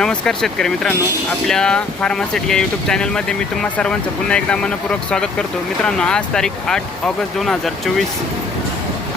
नमस्कार शेतकरी मित्रांनो आपल्या फार्मासिटी या यूट्यूब चॅनलमध्ये मी तुम्हा सर्वांचं पुन्हा एकदा मनपूर्वक स्वागत करतो. मित्रांनो आज तारीख आठ ऑगस्ट दोन हजार चोवीस.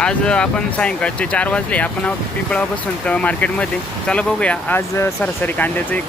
आज आपण सायंकाळचे चार वाजले आपण पिंपळा बसवंत मार्केटमध्ये. चला बघूया आज सरासरी कांद्याचं एक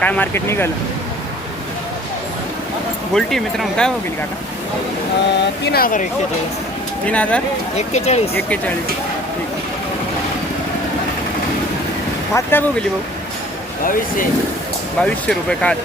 काय मार्केट निघालं? गोल्टी मित्रांनो काय बघील काका? तीन हजार एक्केचाळीस. तीन हजार? एक्केचाळीस. एक्केचाळीस. ठीक भात काय बघितली भाऊ? बावीसशे. बावीसशे रुपये खात.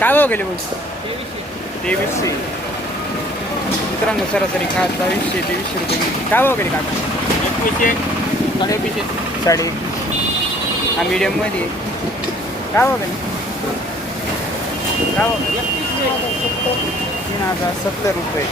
काय भाव गेले भाऊ तेवीसशे. मित्रांनो सरासरी खात बावीसशे तेवीसशे रुपये. काय भाव गेले काका? एकवीसशे साडे हा मीडियममध्ये आहे. काय भाव गेले? काय भाव गेले? तीन हजार सत्तर रुपये.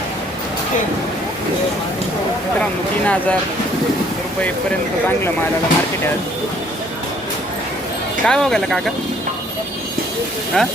मित्रांनो तीन हजार रुपयेपर्यंत चांगलं मालाला मार्केट आहे आज. काय भाव काका? हां?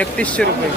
एकतीसशे रुपये.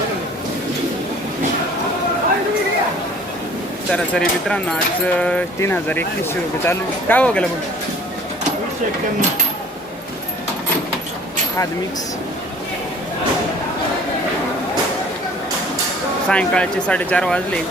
सरासरी मित्रांनो आज तीन हजार एकतीसशे रुपये चालू. आहे. काय भाव गेला खाद मिक्स सायंकाळचे साडेचार वाजले.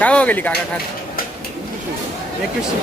काय भाव गेली काका खात? एकवीसशे.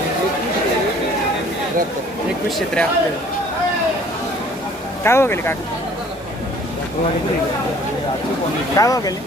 एकवीसशे त्र्याहत्तर. काय भाव गेले काका? काय भाव गेले?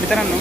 मित्रांनो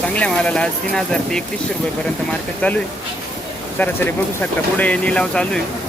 चांगल्या मालाला आज तीन हजार ते एकतीसशे रुपयेपर्यंत मार्केट चालू आहे. सरासरी बघू शकता पुढे निलाव चालू आहे.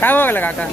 काय बघायला काका?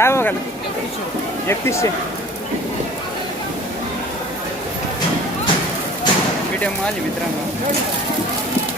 काय बघायला एकतीसशे मीडियम आली मित्रांनो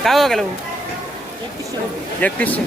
काय बघायला भाऊ एकतीसशे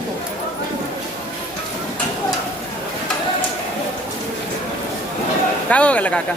काय बघायला काका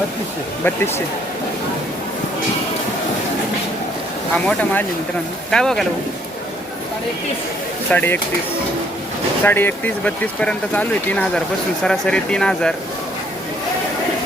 बत्तीसशे बत्तीसशे हा मोठा माल आहे मित्रांनो काय बघायला भाऊ साडे एकतीस साडे एकतीस साडे एकतीस बत्तीसपर्यंत चालू आहे. तीन हजारपासून सरासरी तीन हजार.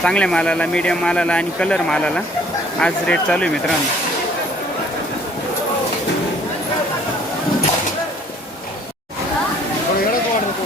चांगल्या मालाला मीडियम मालाला आणि कलर मालाला आज रेट चालू आहे मित्रांनो.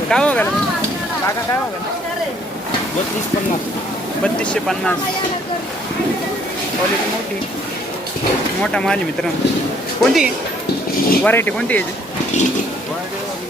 काय बघायला? काका काय बघायला? बत्तीस पन्नास. बत्तीसशे पन्नास. क्वालिटी मोठी. मोठा माल आहे मित्रांनो. कोणती? व्हरायटी कोणती आहे याची?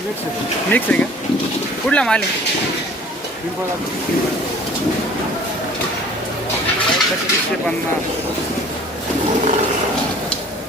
मिक्स आहे का? कुठला माल आहे? बत्तीसशे पन्नास.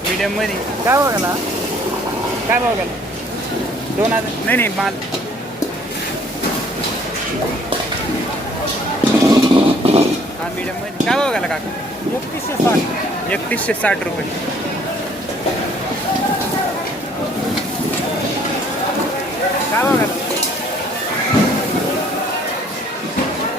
मीडियममध्ये काय बघायला काय बघायला दोन हजार नाही नाही माल. हा मीडियममध्ये काय बघायला काका? एकतीसशे साठ. एकतीसशे साठ रुपये काय भाव गेला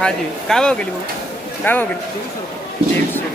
जी काय भाव गेली भाऊ? काय भाव गेली तेवीसशे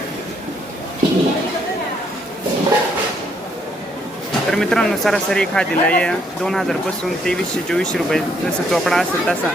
तर मित्रांनो सरासरी खादीला या दोन हजारपासून तेवीसशे चोवीसशे रुपये जसं चोपडा असेल तसा.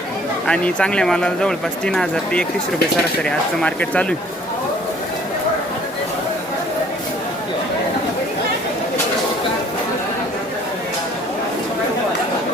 आणि चांगल्या मालाला जवळपास तीन हजार ते एकतीस रुपये सरासरी आजचं मार्केट चालू आहे.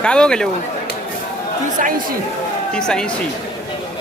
काय भाव गेले हो तीस ऐंशी. तीस ऐंशी.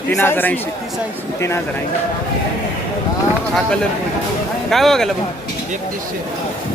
तीन हजार ऐंशी. तीस तीन हजार ऐंशी. हा कलर काय बघायला गेला एकतीसशे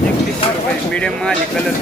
एकतीसशे रुपये. मिडियम माल कलर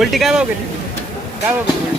उलटी काय भाव काय भाव गेली उलटी?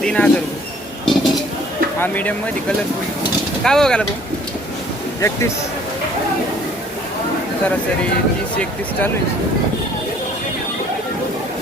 तीन हजार रुपये. हा मीडियममध्ये कलरफुल काय बघायला तू भाऊ एकतीस. सरासरी तीस एकतीस चालू आहे.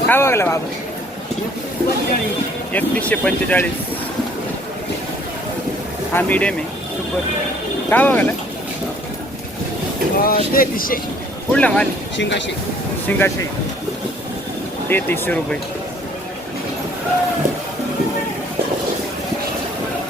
काय बघायला बाबा? एकतीसशे पंचेचाळीस. हा मीडियम आहे. सुपर काय गेला? तेहतीसशे. कुठला माल? शिंगाशे. शिंगाशे. तेहतीसशे रुपये.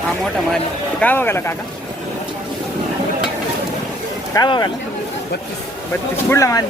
हा मोठा माल. काय बघायला काका? काय बघायला बत्तीस. बत्तीस. कुठला माल?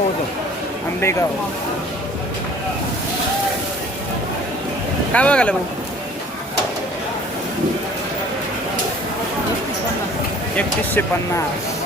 होतं आंबेगाव. काय बघायला मग एकतीसशे पन्नास.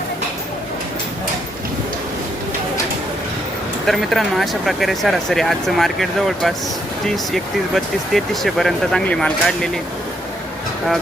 तर मित्रांनो अशा प्रकारे सरासरी आजचं मार्केट जवळपास तीस एकतीस बत्तीस तेहतीसशेपर्यंत चांगली माल काढलेली.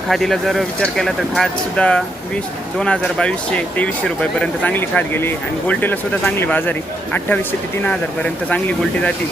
खादीला जर विचार केला तर खादसुद्धा वीस दोन हजार बावीसशे तेवीसशे रुपयेपर्यंत चांगली खाद गेली. आणि गोल्टीला सुद्धा चांगली बाजारी. अठ्ठावीसशे ते तीन हजारपर्यंत चांगली गोल्टी जाते.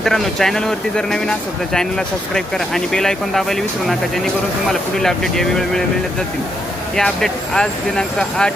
मित्रांनो चॅनलवरती जर नवीन असेल तर चॅनलला सबस्क्राईब करा आणि बेल ऐकून दाबायला विसरू नका जेणेकरून तुम्हाला पुढील अपडेट या वेळ वेळ मिळत जातील. हे अपडेट आज दिनांक आठ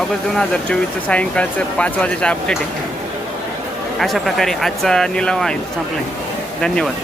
ऑगस्ट दोन हजार चोवीसचं सायंकाळचं पाच वाजेचं अपडेट आहे. अशा प्रकारे आजचा निलाव आहे संपला आहे धन्यवाद.